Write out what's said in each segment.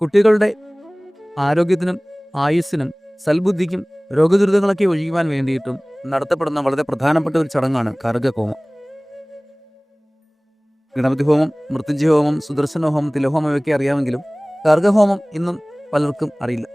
കുട്ടികളുടെ ആരോഗ്യത്തിനും ആയുസ്സിനും സൽബുദ്ധിക്കും രോഗദുരിതങ്ങളൊക്കെ ഒഴിയുവാൻ വേണ്ടിയിട്ടും നടത്തപ്പെടുന്ന വളരെ പ്രധാനപ്പെട്ട ഒരു ചടങ്ങാണ് കാർഗഹോമം. ഗണപതി ഹോമം മൃത്യുഞ്ജയ ഹോമം സുദർശന ഹോമം തിലഹോമം ഇവയൊക്കെ അറിയാമെങ്കിലും കർഗഹോമം ഇന്നും പലർക്കും അറിയില്ല.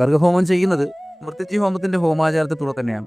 കർഗഹോമം ചെയ്യുന്നത് മൃത്യുഞ്ജയ ഹോമത്തിന്റെ ഹോമാചാരത്തെ തുടർ തന്നെയാണ്.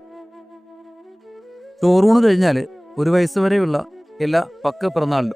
ചോറൂണ് കഴിഞ്ഞാൽ ഒരു വയസ്സ് വരെയുള്ള എല്ലാ പക്ക പിറന്നാളിലും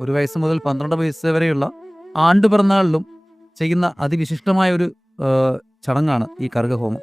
ഒരു വയസ്സ് മുതൽ പന്ത്രണ്ട് വയസ്സ് വരെയുള്ള ആണ്ട് പിറന്നാളിലും ചെയ്യുന്ന അതിവിശിഷ്ടമായ ഒരു ചടങ്ങാണ് ഈ കർഗഹോമം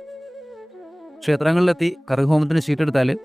ക്ഷേത്രങ്ങളിലെത്തി കർഗഹോമത്തിന് ചീട്ടെടുത്താൽ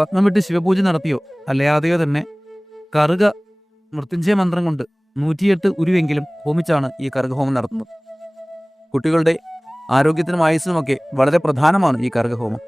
പത്മം വിട്ട് ശിവപൂജ നടത്തിയോ അല്ലാതെയോ തന്നെ കറുക മൃത്യുഞ്ജയ മന്ത്രം കൊണ്ട് നൂറ്റിയെട്ട് ഉരുവെങ്കിലും ഹോമിച്ചാണ് ഈ കർഗഹോമം നടത്തുന്നത്. കുട്ടികളുടെ ആരോഗ്യത്തിനും ആയുസ്സിനുമൊക്കെ വളരെ പ്രധാനമാണ് ഈ കർഗഹോമം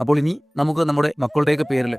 അപ്പോൾ ഇനി നമുക്ക് നമ്മുടെ മക്കളുടെയൊക്കെ പേരിൽ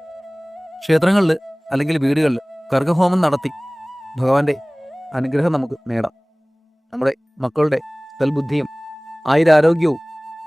ക്ഷേത്രങ്ങളിൽ അല്ലെങ്കിൽ വീടുകളിൽ കർഗഹോമം നടത്തി ഭഗവാന്റെ അനുഗ്രഹം നമുക്ക് നേടാം. നമ്മുടെ മക്കളുടെ സൽബുദ്ധിയും ആയുരാരോഗ്യവും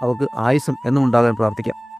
അവർക്ക് ആയുസ്സും എന്നും ഉണ്ടാകാൻ പ്രാർത്ഥിക്കാം.